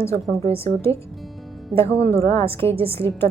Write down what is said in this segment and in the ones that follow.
Friends welcome to AC boutique দেখো বন্ধুরা, আজকে এই যে স্লিপটা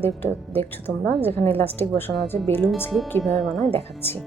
দেখছ তোমরা, যেখানে ইলাস্টিক বসানো আছে বেলুন স্লিপ কীভাবে বানায় দেখাচ্ছি।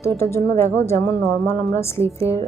তো এটার জন্য দেখো, যেমন নর্মাল আমরা স্লিপের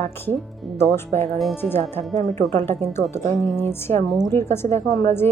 রাখি, দশ বা এগারো ইঞ্চি যা থাকবে, আমি টোটালটা কিন্তু অতটাই নিয়ে নিয়েছি। আর মুহুরির কাছে দেখো, আমরা যে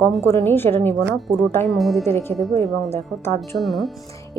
কম করে নিই, সেটা নিব না, পুরোটাই মুহুরিতে রেখে দেবো। এবং দেখো, তার জন্য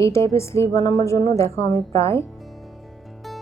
এই টাইপের স্লিপ বানানোর জন্য দেখো, আমি প্রায়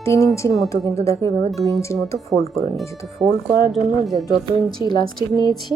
তিন ইঞ্চির মতো কিন্তু দেখো এইভাবে দুই ইঞ্চির মতো ফোল্ড করে নিয়েছি। তো ফোল্ড করার জন্য যত ইঞ্চি ইলাস্টিক নিয়েছি,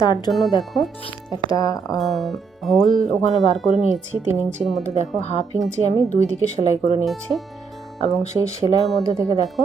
তার জন্য দেখো একটা হোল ওখানে বার করে নিয়েছি। তিন ইঞ্চির মধ্যে দেখো হাফ ইঞ্চি আমি দুই দিকে সেলাই করে নিয়েছি। এবং সেই সেলাইয়ের মধ্যে থেকে দেখো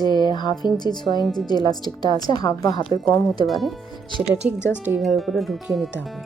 যে হাফ ইঞ্চি, ছয় ইঞ্চি যে ইলাস্টিকটা আছে হাফ বা হাফের কম হতে পারে, সেটা ঠিক জাস্ট এইভাবে করে ঢুকিয়ে নিতে হবে।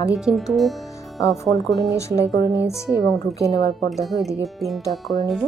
আগে কিন্তু ফোল্ড করে নিয়ে, সেলাই করে নিয়েছি এবং ঢুকিয়ে নেওয়ার পর দেখো এদিকে পিন টাক করে নেব।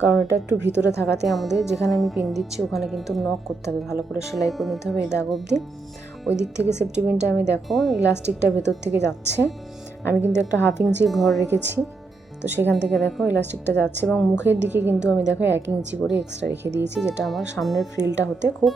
কারণ এটা একটু ভিতরে থাকাতে আমাদের যেখানে আমি পিন দিচ্ছি, ওখানে কিন্তু নক করতে হবে। ভালো করে সেলাই করে নিতে হবে এই দাগ অবধি। ওই দিক থেকে সেফটি পিনটা আমি দেখো ইলাস্টিকটা ভেতর থেকে যাচ্ছে। আমি কিন্তু একটা হাফ ইঞ্চির ঘর রেখেছি। তো সেখান থেকে দেখো ইলাস্টিকটা যাচ্ছে এবং মুখের দিকে কিন্তু আমি দেখো এক ইঞ্চি করে এক্সট্রা রেখে দিয়েছি, যেটা আমার সামনের ফ্রিলটা হতে খুব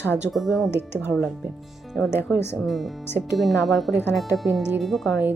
সাহায্য করবে এবং দেখতে ভালো লাগবে। এবার দেখো সেফটি পিন না বার করে এখানে একটা পিন দিয়ে দিব, কারণ এই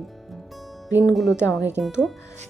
পিনগুলোতে আমাকে কিন্তু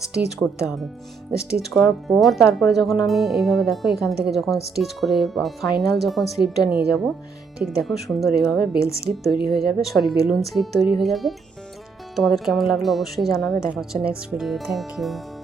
স্টিচ করতে হবে। স্টিচ করার পর তারপরে যখন আমি এইভাবে দেখো, এখান থেকে যখন স্টিচ করে ফাইনাল যখন স্লিপটা নিয়ে যাব, ঠিক দেখো সুন্দর এইভাবে বেল স্লিপ তৈরি হয়ে যাবে সরি বেলুন স্লিপ তৈরি হয়ে যাবে। তোমাদের কেমন লাগল অবশ্যই জানাবে, দেখা হচ্ছে নেক্সট ভিডিও থ্যাংক ইউ